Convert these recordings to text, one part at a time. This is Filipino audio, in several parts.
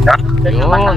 Yun.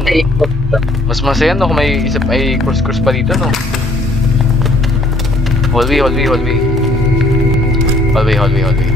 Mas masaya no kung may isa ay cross-cross pa dito no. Hallway, hallway, hallway. Hallway, hallway, hallway.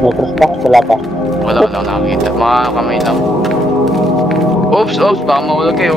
May cross box, wala pa. Wala, wala akong nakakita. Mga kamay lang. Oops, oops, baka mahulog kayo.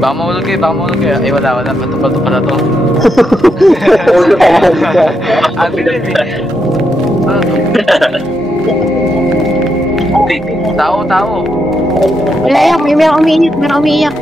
Baka mahulog kayo, baka mahulog kayo. Ay, wala, wala. Bato, bato pala to. Ah, bilis eh. To? Tao, tao. Umiiyak, may merong umiiyak, merong umiiyak.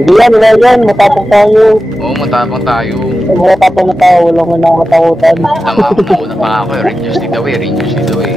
Hindi yan, wala yan. Matapang tayo. Oo, matapang tayo. Matapang na tayo. Walang wala matakutan. Tama, mauna pa ako. Reduce lead away, reduce lead away.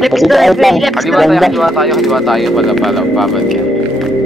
Lips the right way, lips the Kaliwa right tayo, way. kaliwa tayo, kaliwa tayo. Pala, pala, babad ka.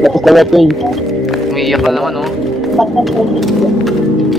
Tapos na natin. Umiiyak ka naman, oh.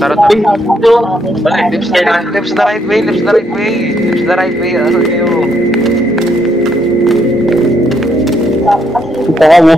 Tara, tara. Lips the right, lips the right way, lips the right way. Lips the right way. Asan kayo? Kita kami.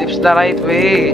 Lips the right way.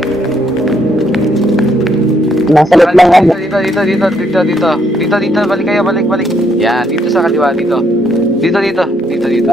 Nasa loob lang kami. Dito, dito, dito, dito, dito. Dito, dito, balik kayo, balik, balik. Yan, dito sa kaliwa, dito. Dito, dito, dito, dito.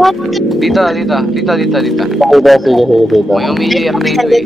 Dito, dito, dito, dito, dito. Sige, sige, sige, dito. May umiiyak dito eh.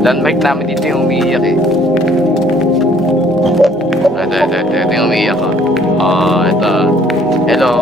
Landmark namin dito yung umiiyak eh. Ito, ito, ito, ito yung umiiyak oh. Oh, ito. Hello.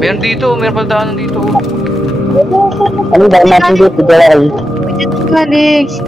Meron dito, meron pala daanan dito. Ano ba natin dito? Dahil. Alex.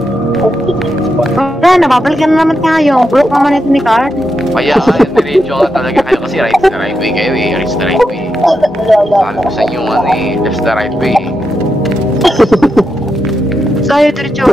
Wala, nababalikan na naman tayo. Bulok naman ito ni Card. Kaya nga, yung diretso nga talaga kayo kasi right the right way kayo eh. Right the right way. Ko sa inyo ano eh, left the right way. Tayo diretso.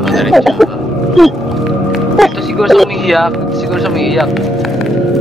Oh, diretso. Ito siguro sa umiiyak. Ito siguro sa umiiyak.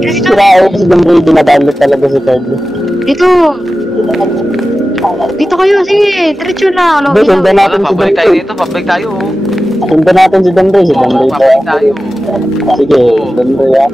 Dito, Sira ako si Dambre. Dinadalo talaga si Carlo. dito. Dito kayo, sige. Diretso na. Hindi, sundan Wala, natin si pabalik tayo dito, pabalik tayo oh. Natin si Dambre. Si Oo, pabalik tayo. tayo. Sige, Oo. Dambre ah.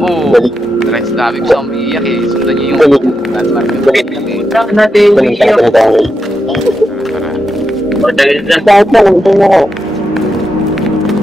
Oo. Balik. Right, sabi ko sa umiiyak eh. Sundan niyo yung Balik. landmark. Balik. Track natin Balik tayo na tayo. Tara, tara. Na. Kahit na lang, ito na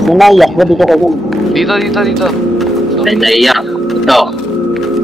ako. Sinayak ba dito ko dun? Dito, dito, dito. Ay, naiyak. Ito.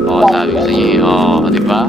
Oo, sabi ko sa inyo. Oo, di ba?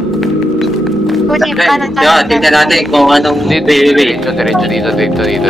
Kunin, Okay. kanan, Kaya, kanan. tingnan natin kung anong Dito, dito, dito, dito, dito, dito.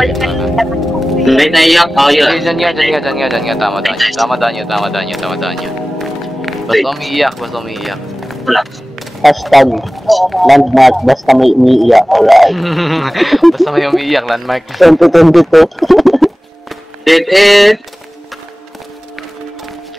Ay, naiyak. Oh, yun. dyan nga, dyan nga, dyan nga, dyan nga, tama daan nyo, tama daan nyo, tama daan nyo, tama daan nyo. Basta umiiyak, basta umiiyak. Wala. Hashtag landmark basta may umiiyak. Alright. basta may umiiyak, landmark. 2022. Dead end.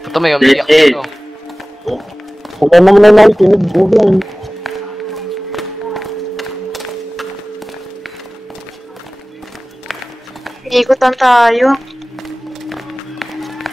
Basta may umiiyak Eh, eh. dito. Wala naman na nakikinig. Google. Ikutan tayo.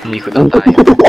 Hindi ko lang tayo.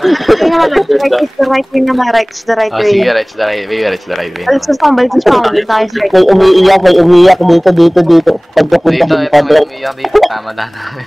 Sige naman, right is the right way naman. Right is the right Oh, sige, way. right, the right way, right, the right way. Balik sa spawn. Balik tayo sa right. May umiiyak, may umiiyak dito, dito, dito. Pagkapunta Dito, ng ito, may umiiyak dito, tama daan namin.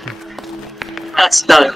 Hashtag.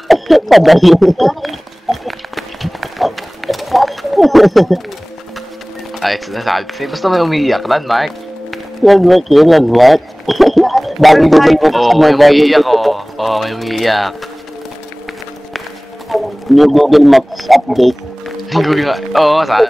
padayo. Ay, sinasabi ko sa'yo, basta may umiiyak, landmark. Landmark yun, landmark. Google book. Oo, oh, may umiiyak, oo. Oo, may umiiyak. New Google Maps update. Google nga. Oo, sa...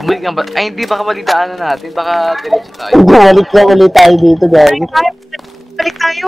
Bumalik nga ba? Ay, hindi, baka balidaanan natin. Baka diretso tayo. Bumalik na ulit tayo dito, guys. Balik tayo.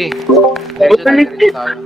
Eh, diretso tayo, diretso tayo.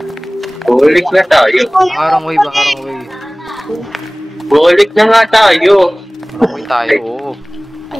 Bulik na tayo. Bakarang way, bakarang way. Bulik na nga tayo. Bakarang way tayo, oo.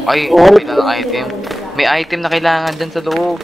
Ay, may na item. May item na kailangan dyan sa loob.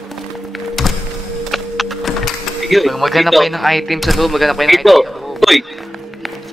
Sige, Maghanap kayo ng item sa loob, maghanap kayo ng item sa loob.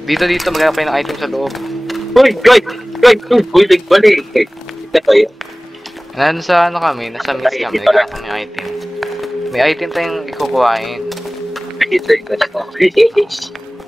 Uy, Dito, dito, kayo ng item sa loob. uy, guys, guys, uy, bulik balik. Kita kayo. Nandun sa ano kami, nasa miss kami, naghanap kami ng item. May item tayong ikukuhain. Kita ito na.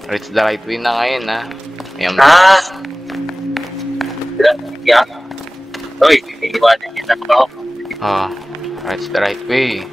It's the right way na ngayon, ha. Ayan. Ah. Yeah. Uy, iiwanan niya na ako. Oh, it's the right way.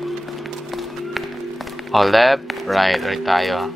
Oh, left, right, right tayo.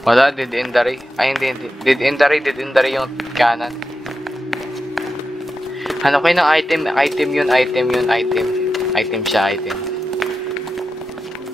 Wala, did in the ray. Ay, hindi, hindi. Did in the ray, did in the ray yung kanan. Hanap kayo ng item, item yun, item yun, item. Item siya, item.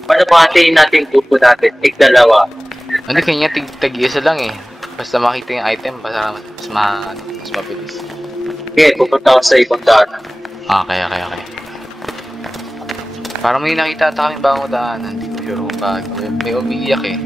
Paano pahatiin natin yung grupo natin? Tig dalawa. Hindi, kanya tig, tag isa lang eh. Basta makita yung item, basta mas, ma, ano, mas mabilis. Okay, pupunta ako sa ibang daan. Ah, kaya, kaya, kaya. Parang may nakita ata kaming bagong daanan. Hindi ko sure kung bakit. May, may umiiyak eh.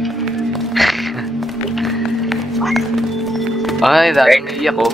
Ay, dati umiiyak oh.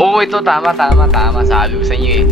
Oo, ito tama, tama, tama. Sabi ko sa inyo eh.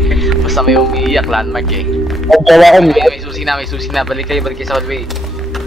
Basta may umiiyak, landmark eh. Ang tawa ko, May, may susi na, may susi na. Balik kayo, balik kayo sa hallway.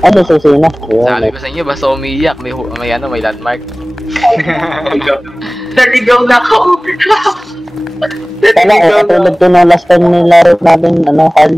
ano susina? Sabi Ayun. ko sa inyo, basta umiiyak, may, may ano, may landmark. Naligaw na ako! Sana eh, katulad ko na last time nilaro natin, ano, Hal.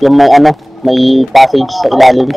Yung may ano, may passage sa ilalim.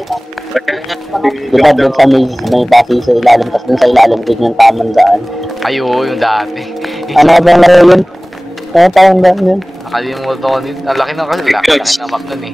Di ba doon sa maze, may passage sa ilalim, tapos doon sa ilalim din yung tamang daan. Ayo, yung dati. Ano ba laro yun? Ano tawang daan yun? Nakalimutan ko din. Ang laki na kasi, laki, laki na map nun eh.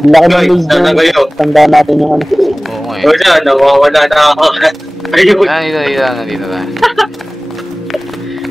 Ang laki ng kayo. doon. Tanda natin yung ano. Oo eh. Wala, nawawala na ako. Ayun. Ah, dito, dito, dito, dito na.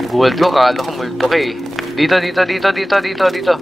Gold ko, kakala ko multo ka eh. Dito, dito, dito, dito, dito, dito.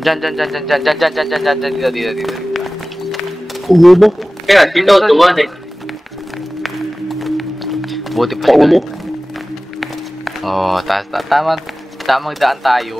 Diyan, diyan, diyan, diyan, diyan, diyan, diyan, diyan, diyan, diyan, dito, dito, dito. Sige ba? Kaya, dito, tuwan eh. Buti pa sila. Oo, oh, ta ta tamang, tamang daan tayo.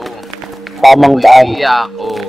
Tamang daan. Iiyak, oo.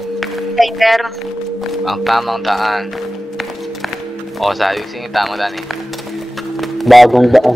Timer. Ang tamang daan. Oo, sabi ko sa inyo, tamang daan eh. Bagong daan.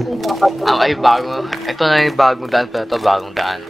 Ah, ay, bago. Ito na yung bagong daan pero ito bagong daan.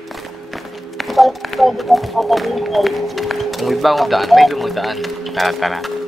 Kung may bagong daan, may lumang daan. Tara, tara.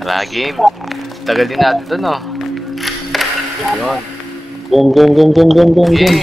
Tara, game. Tagal din natin to, no? Yun. Game, game, game, game, game, game, game. Game.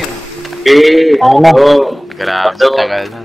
Eh, Ano na? oh. Grabe, So, tagal na.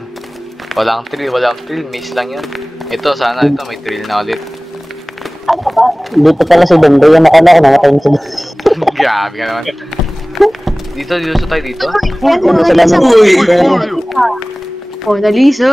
Walang thrill, walang thrill. Miss lang yun. Ito, sana ito may thrill na ulit. Dito pala si Dondo, yung nakala ko, namatay na si Dondo. Grabe ka naman. Dito, dito sa tayo dito. Ano sila na? Uy! Mona Lisa!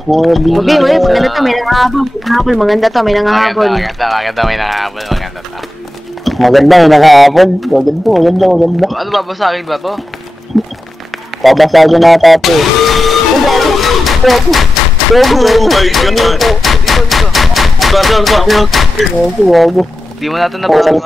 Lisa! Okay, wait, maganda to, may nangahabol. Nangahabol, maganda to, may nangahabol. Maganda, maganda, maganda. May nangahabol, maganda to. Maganda, may nakahapon. Maganda, maganda, maganda. Ano ba, basahin ba to? Babasagin na tayo. eh. Oh my God! Dito, dito. Bakit, bakit? Wago, wago. Di mo natin nabasa ba?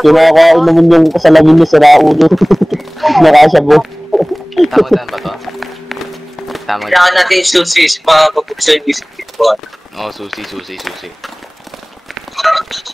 Kinakain naman yung kasalamin ni Siraulo. Nakasabo. Tama daan ba to? Tama. Kailangan natin para pag-buksan yung biscuit ko. Oo, oh, susi, susi, susi.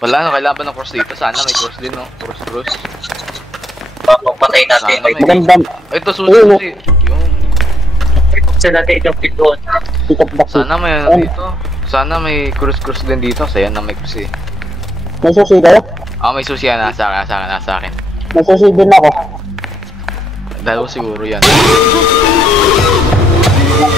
Wala, no, kailangan ba ng cross dito? Sana may cross din, no? Cross, cross. Papapatay natin. Sana May Maganda. Ito, susi, Ayun, susi. Yung, buksan natin itong box. sana may ano dito. Sana may cross, cross din dito. Saya na may cross eh. May susi kayo? Ah, may susi yan. Nasa akin, nasa akin, nasa akin. May susi din ako. Dalawa siguro yan.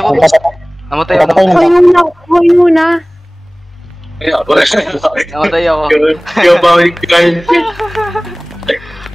Namatay ako. Namatay ako. Hoy muna, hoy muna. Kaya ako. Namatay ako. Kaya ba yung kain?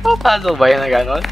Oh, paano ba yan na gano'n?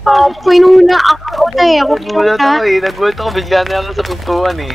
Oh, pinuna ako na eh. Ako pinuna. Nagulat eh. Nagulat ako. Bigla na ako sa pintuan eh.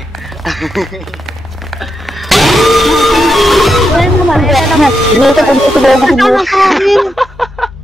Ayan naman. Ayan naman. Pinuna ko. Pinuna ko. Pinuna ko.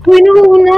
Pinuna ko.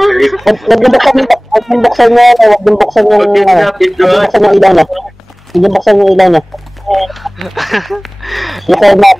Pinuna ko. Huwag yung buksan niya, huwag yung buksan yung, huwag ano. yung buksan yung ilaw na. Huwag yung buksan yung ilaw na. Yung cornet.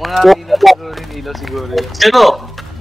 Mga ilaw siguro yun, ilaw siguro yun. Sino?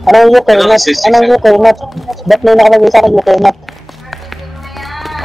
Anong yung cornet? Anong yung cornet? Ba't may nakalagay sa akin yung cornet?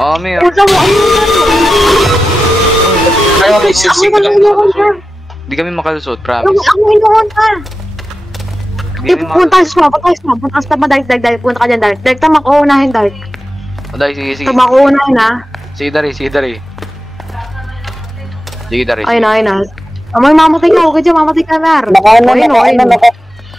Oo, Mir. Ayaw, oh, may sisig. Hindi kami makalusot, promise. Ako inuwan ka! Hindi, punta tayo sa punta tayo sa punta tayo sa mga, dark, dark, dark, punta ka dyan, dark. Dark, tama ko, unahin, dark. O, dahil, sige, sige. Tama ko unahin, ha. Sige, Dari, sige, Dari. Sige, Dari. Ayun na, ayun na. Amoy, mamatay ka, okay dyan, mamatay ka, Dar. Naka, ano, naka, ano, naka,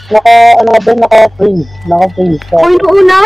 naka, ano ba, naka freeze, naka freeze, Ako inuuna.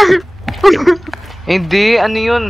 Hindi, ano yun?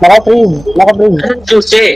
naka freeze, naka freeze. Anong susi?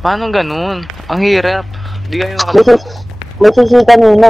Paano ganun? Ang hirap. Di kami May makalusot. susi, may susi kanina.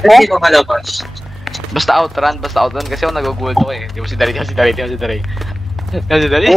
Hindi mo malabas. Basta outrun, basta outrun kasi ako nag-gold eh. Di mo si Daray, di mo si Daray, si Daray. Di mo si Daray.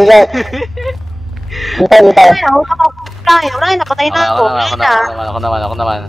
Hintay, hintay. Ay, ako nakapatay. Wala, napatay na ah, ako. Ako ako naman, ako naman.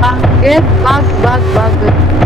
Bakit? Bag, bag, bag.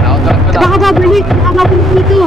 Outrun ko na. Baka babalik, baka babalik dito.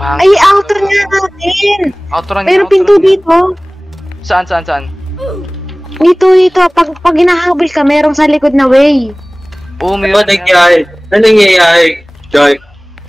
Ay, outrun nga natin. Outrun, Pero pinto dito. Saan, saan, saan? Dito, dito. Pag, pag hinahabol ka, merong sa likod na way. Oo, Ano meron. nangyayari? Ano nangyayari, Joy?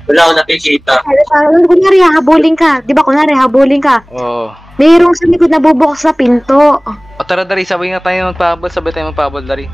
Wala akong nakikita. Parang kunwari, hahabulin ka. Di ba, kunwari, habulin ka. Oo. Merong sa likod na bubukas sa pinto. O tara, Dari, sabay nga tayo magpahabol. Sabay tayo magpahabol, Dari.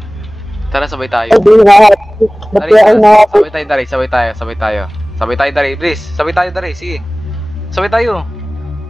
Tara, sabay tayo. Nga. Ba't Dari, tara, na sabay tayo, Dari. Sabay tayo, sabay tayo. Sabay tayo, Dari. Please, sabay tayo, Dari. Sige. Sabay tayo.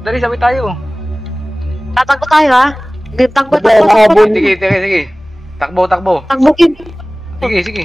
Dari, sabay tayo. Tatakbo tayo, ha? Takbo, takbo, takbo. Sige, sige, sige. Takbo, takbo. Takbukin. Sige, sige.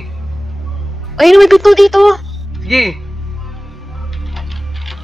Ayun, may pinto dito. Sige.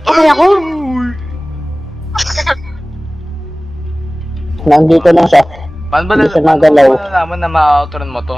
Okay ako. Nandito lang siya. Paano ba, Hindi siya paano nagalaw. ba nalaman na ma-outrun mo to?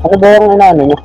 Ano ba yung inaano niya?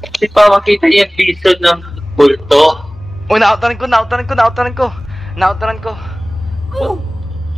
Kasi pa makita niya yung piso ng bulto. Oh, na-outrun ko, na-outrun ko, na-outrun ko. Na-outrun ko.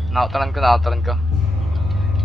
Na-outrun ko, na-outrun ko.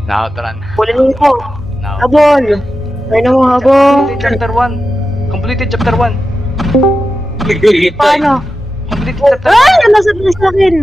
Na-outrun. Bulin ko. Na-outrun. Habol. Ayun mo, habol. Completed chapter 1. Completed chapter 1. Paano? Completed chapter Ay, ano sa sa akin?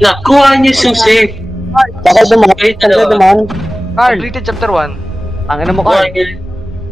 Nakuha niyo susi. Saka dumaan. Ay, Saka dalawa. dumaan. Completed chapter 1. Ang ina mo Kuha Carl. niyo.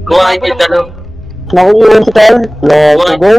Kuha niyo dalawa. Nakuha si Carl. Let's go,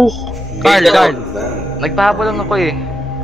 guys. Carl, Carl. Nagpahabol lang ako eh.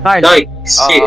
Carl. Joy, Oo. shit.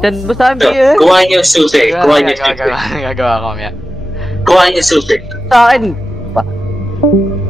Send mo sa So, amin eh. Kuha niyo yung susi. Kuha niyo yung susi. Gagawa, ko mamaya. Kuha niyo yung susi. Sa akin.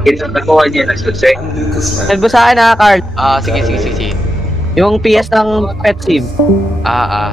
Ito, nakuha niyo ng susi. Send mo sa akin ha, Carl. Ah, sige, sige, sige, sige. Yung PS ng pet sim. Ah, ah.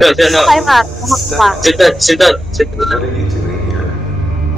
So, so, no. Tayo ka. Tumak pa. Sit down, sit down, sit down.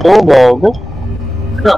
Oo, bago. Ano?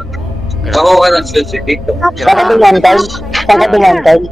Nakuha ka ng susi dito. Saka dumaan, Carl. Saka dumaan, Carl.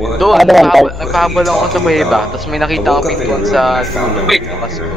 Doon, Ano nagpahabol, nagpahabol ako sa Buheba. Tapos may nakita akong pintuan sa dulo. Wait.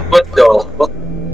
What the?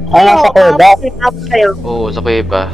Ah, kuweba. Tapos kayo. Oo, sa Buheba.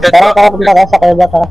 Tara, kakapunta ka sa kuweba, tara.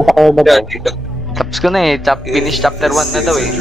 Daw. Dito. Tapos ko na eh. Chap, finish chapter 1 na daw eh. It.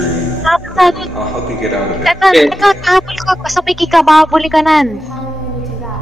teka, teka, habol ka. Basta may kika, bahabulin ka nan.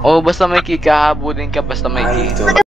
Oo, basta may key ka, basta may don't